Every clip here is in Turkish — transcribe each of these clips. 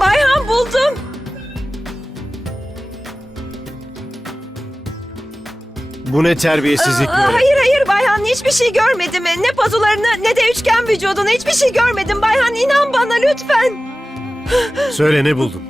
Bayhan buldum. Bu ne terbiyesizlik Aa, böyle? hayır hayır Bayhan hiçbir şey görmedim. Ne pazularını ne de üçgen vücudunu hiçbir şey görmedim. Bayhan inan bana lütfen. Söyle ne buldun?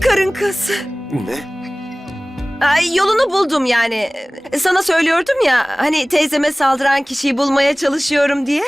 Karın kası. Ne? Ay, yolunu buldum yani. Sana söylüyordum ya hani teyzeme saldıran kişiyi bulmaya çalışıyorum diye.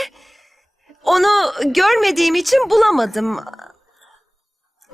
Onu görmediğim için bulamadım.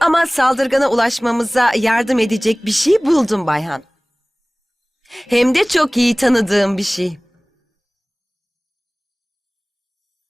Ama saldırgana ulaşmamıza yardım edecek bir şey buldum Bayhan. Hem de çok iyi tanıdığım bir şey.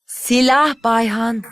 Silah Bayhan.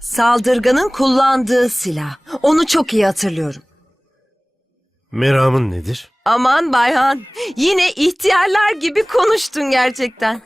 Saldırganın kullandığı silah. Onu çok iyi hatırlıyorum. Meramın nedir? Aman Bayhan, yine ihtiyarlar gibi konuştun gerçekten.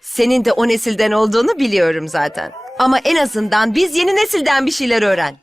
Senin de o nesilden olduğunu biliyorum zaten. Ama en azından biz yeni nesilden bir şeyler öğren.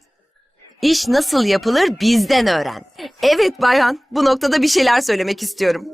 İş nasıl yapılır bizden öğren. Evet Bayhan, bu noktada bir şeyler söylemek istiyorum.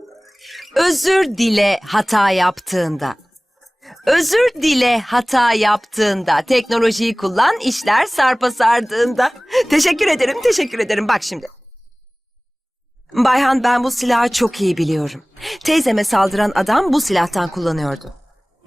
Özür dile hata yaptığında. Özür dile hata yaptığında. Teknolojiyi kullan, işler sarpa sardığında. Teşekkür ederim, teşekkür ederim. Bak şimdi. Bayhan ben bu silahı çok iyi biliyorum. Teyzeme saldıran adam bu silahtan kullanıyordu.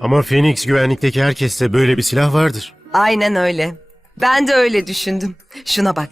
Ama Phoenix güvenlikteki herkeste böyle bir silah vardır. Aynen öyle. Ben de öyle düşündüm. Şuna bak.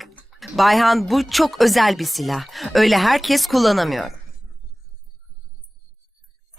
Bayhan bu çok özel bir silah. Öyle herkes kullanamıyor.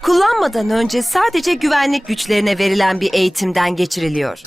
Kullanmadan önce sadece güvenlik güçlerine verilen bir eğitimden geçiriliyor.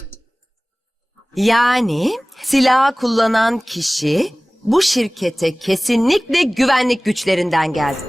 Yani silahı kullanan kişi bu şirkete kesinlikle güvenlik güçlerinden geldi.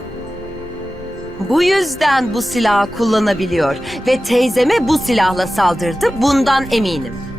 Bu yüzden bu silahı kullanabiliyor ve teyzeme bu silahla saldırdı bundan eminim.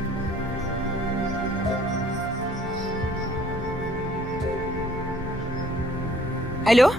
Alo?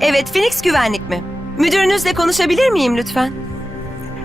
Evet, Phoenix güvenlik mi? Müdürünüzle konuşabilir miyim lütfen?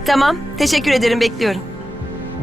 Tamam, teşekkür ederim, bekliyorum.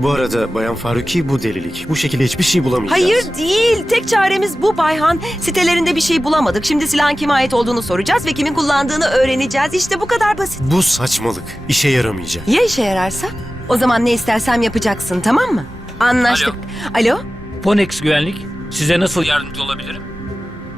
Bu arada Bayan Faruki bu delilik. Bu şekilde hiçbir şey bulamayacağız. Hayır değil, tek çaremiz bu Bayhan. Sitelerinde bir şey bulamadık. Şimdi silahın kime ait olduğunu soracağız ve kimin kullandığını öğreneceğiz. İşte bu kadar basit. Bu saçmalık. İşe yaramayacak. Ya işe yararsa? O zaman ne istersem yapacaksın, tamam mı? Anlaştık. Alo? Ponex Güvenlik, size nasıl yardımcı olabilirim?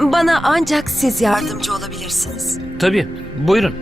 Bana ancak siz yardımcı olabilirsiniz. Tabii, buyurun.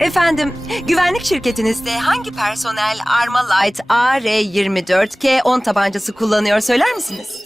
Efendim, güvenlik şirketinizde hangi personel Armalite AR-24K10 tabancası kullanıyor söyler misiniz?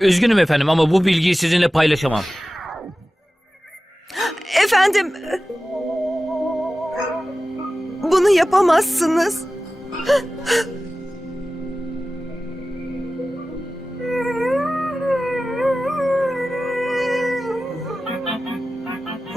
Üzgünüm efendim ama bu bilgiyi sizinle paylaşamam. Efendim... Bunu yapamazsınız.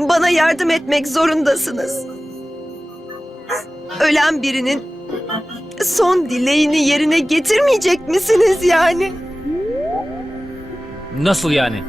Bana yardım etmek zorundasınız. Ölen birinin son dileğini yerine getirmeyecek misiniz yani? Nasıl yani?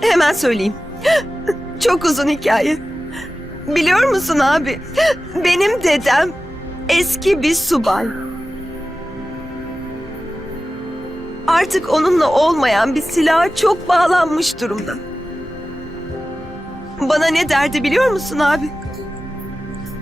Hemen söyleyeyim. Çok uzun hikaye. Biliyor musun abi? Benim dedem eski bir subay. Artık onunla olmayan bir silaha çok bağlanmış durumda. Bana ne derdi biliyor musun abi?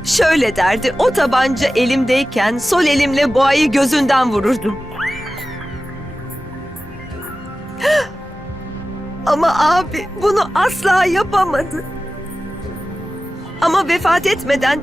Şöyle derdi, o tabanca elimdeyken sol elimle boğayı gözünden vururdum. Ama abi bunu asla yapamadı. Ama vefat etmeden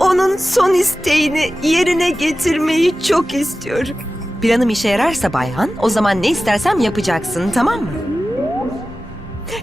onun son isteğini yerine getirmeyi çok istiyorum. Planım işe yararsa Bayhan, o zaman ne istersem yapacaksın, tamam mı?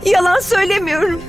Yalan söylemiyorum.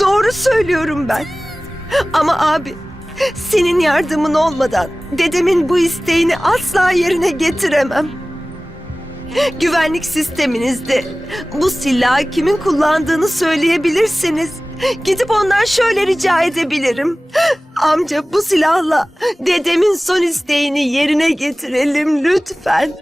Doğru söylüyorum ben. Ama abi, senin yardımın olmadan dedemin bu isteğini asla yerine getiremem. Güvenlik sisteminizde bu silahı kimin kullandığını söyleyebilirsiniz. Gidip ondan şöyle rica edebilirim. Amca bu silahla dedemin son isteğini yerine getirelim lütfen.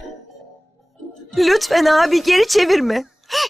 Lütfen abi geri çevirme.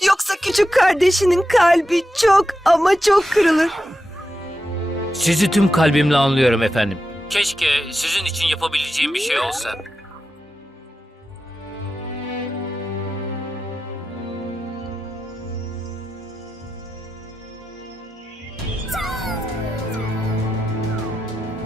Yoksa küçük kardeşinin kalbi çok ama çok kırılır. Sizi tüm kalbimle anlıyorum efendim. Keşke sizin için yapabileceğim bir şey olsa.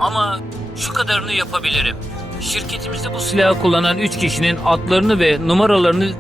Ama şu kadarını yapabilirim. Şirketimizde bu silahı kullanan 3 kişinin adlarını ve numaralarını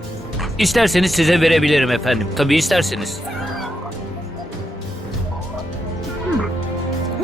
isterseniz size verebilirim efendim. Tabii isterseniz.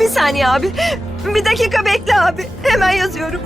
Bir saniye abi. Bir dakika bekle abi. Hemen yazıyorum.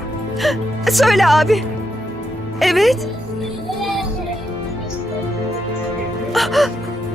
Söyle abi. Evet.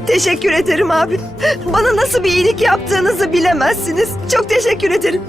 Teşekkür ederim abi. Bana nasıl bir iyilik yaptığınızı bilemezsiniz. Çok teşekkür ederim.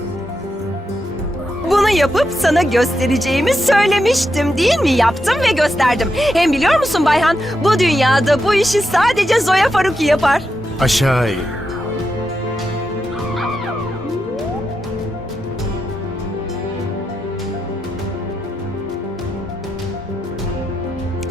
Bunu yapıp sana göstereceğimi söylemiştim değil mi? Yaptım ve gösterdim. Hem biliyor musun Bayhan? Bu dünyada bu işi sadece Zoya Faruki yapar. Aşağı in.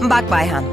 Bak Bayhan.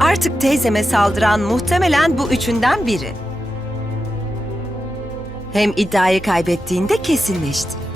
Artık teyzeme saldıran muhtemelen bu üçünden biri. Hem iddiayı kaybettiğinde kesinleşti.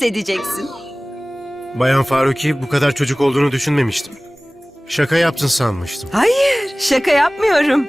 Dans edeceksin. Bayan Faruki bu kadar çocuk olduğunu düşünmemiştim. Şaka yaptın sanmıştım. Hayır, şaka yapmıyorum.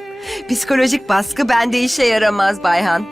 Psikolojik baskı bende işe yaramaz Bayhan.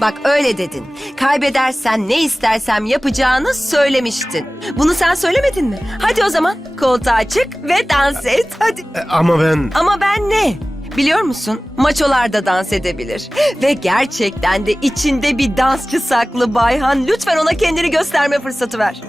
Bak öyle dedin. Kaybedersen ne istersem yapacağını söylemiştin. Bunu sen söylemedin mi? Hadi o zaman koltuğa çık ve dans et. Hadi. E, ama ben... Ama ben ne? Biliyor musun? Maçolarda dans edebilir. Ve gerçekten de içinde bir dansçı saklı Bayhan. Lütfen ona kendini gösterme fırsatı ver.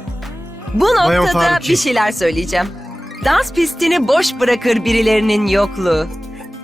Bu Bayan noktada bir şeyler söyleyeceğim. Dans pistini boş bırakır birilerinin yokluğu.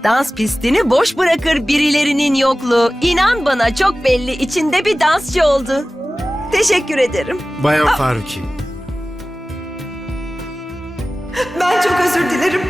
Dans pistini boş bırakır birilerinin yokluğu. İnan bana çok belli içinde bir dansçı oldu. Teşekkür ederim. Bayan Faruki. Ben çok özür dilerim.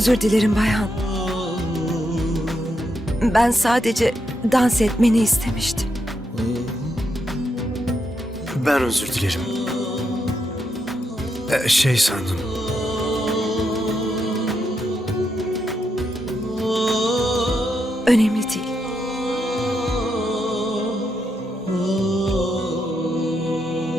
Özür dilerim Bayhan. Ben sadece dans etmeni istemiştim. Ben özür dilerim. E, şey sandım.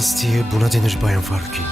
Diye buna denir Bayan Faruki.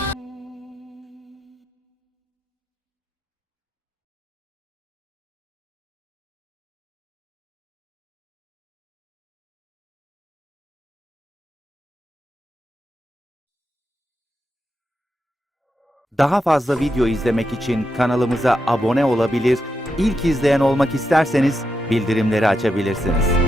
Daha fazla video izlemek için kanalımıza abone olabilir, ilk izleyen olmak isterseniz bildirimleri açabilirsiniz.